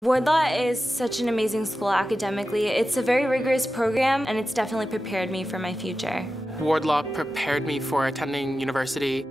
Wardlaw is such an amazing school academically. It's a very rigorous program and it's definitely prepared me for my future. Wardlaw prepared me for attending university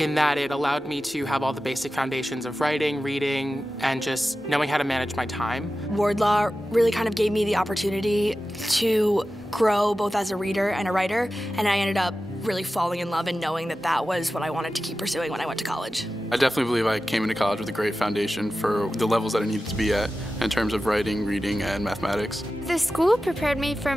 in that it allowed me to have all the basic foundations of writing, reading, and just knowing how to manage my time. Wardlaw really kind of gave me the opportunity to grow both as a reader and a writer, and I ended up really falling in love and knowing that that was what I wanted to keep pursuing when I went to college. I definitely believe I came into college with a great foundation for the levels that I needed to be at in terms of writing, reading, and mathematics. The school prepared me for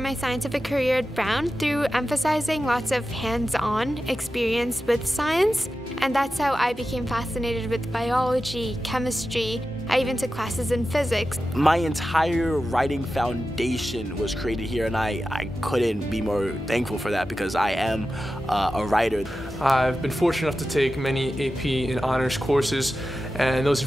my scientific career at Brown through emphasizing lots of hands-on experience with science, and that's how I became fascinated with biology, chemistry, I even took classes in physics. My entire writing foundation was created here, and I, I couldn't be more thankful for that because I am uh, a writer. I've been fortunate enough to take many AP and honors courses, and those are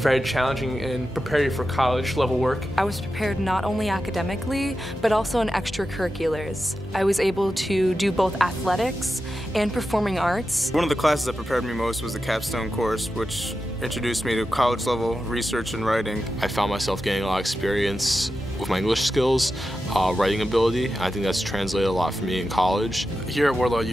very challenging and prepare you for college level work. I was prepared not only academically, but also in extracurriculars. I was able to do both athletics and performing arts. One of the classes that prepared me most was the capstone course, which introduced me to college level research and writing. I found myself getting a lot of experience with my English skills, uh, writing ability. I think that's translated a lot for me in college. Here at Wardlaw, you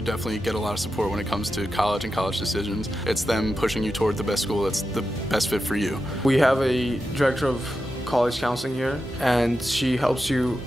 definitely get a lot of support when it comes to college and college decisions. It's them pushing you toward the best school that's the best fit for you. We have a director of college counseling here, and she helps you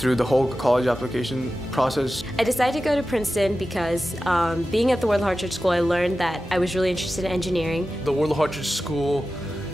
through the whole college application process. I decided to go to Princeton because um, being at the Wardlaw Hartridge School, I learned that I was really interested in engineering. The Wardlaw Hartridge School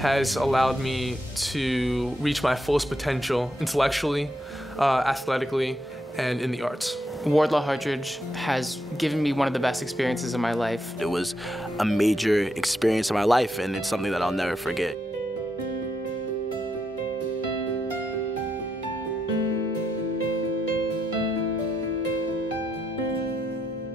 has allowed me to reach my fullest potential intellectually, uh, athletically, and in the arts. Wardlaw Hartridge has given me one of the best experiences of my life. It was a major experience of my life, and it's something that I'll never forget.